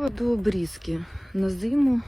приводу обрізки на зиму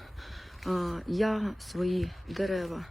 я свої дерева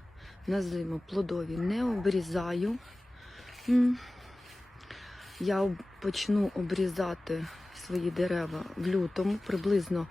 на зиму плодові не обрізаю. Я почну обрізати свої дерева в лютому, приблизно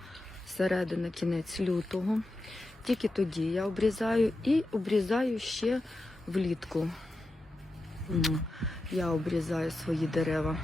середина кінець лютого. Тільки тоді я обрізаю і обрізаю ще влітку. Я обрізаю свої дерева.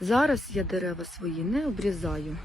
Зараз я дерева свої не обрізаю,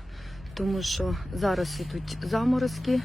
тому що зараз ідуть заморозки,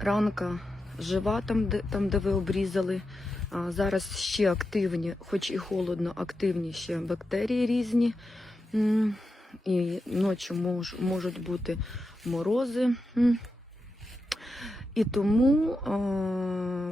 ранка жива там, де, там, де ви обрізали. Зараз ще активні, хоч і холодно, активні ще бактерії різні. І ночі мож, можуть бути морози. І тому а,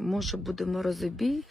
може буде морозобій.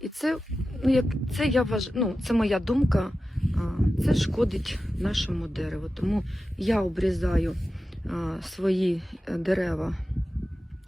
І це, ну, як, це, я вваж... ну, це моя думка, це шкодить нашому дереву. Тому я обрізаю свої дерева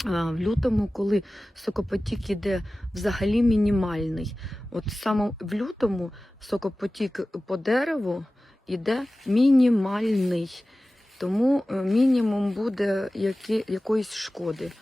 в лютому, коли сокопотік іде взагалі мінімальний. От саме в лютому сокопотік по дереву іде мінімальний. Тому е, мінімум буде які, якоїсь шкоди.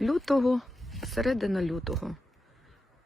Лютого, середина лютого.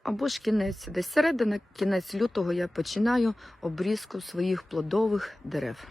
Або ж кінець, десь середина, кінець лютого я починаю обрізку своїх плодових дерев.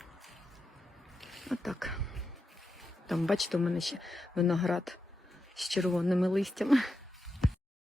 Отак. Там, бачите, у мене ще виноград з червоними листями.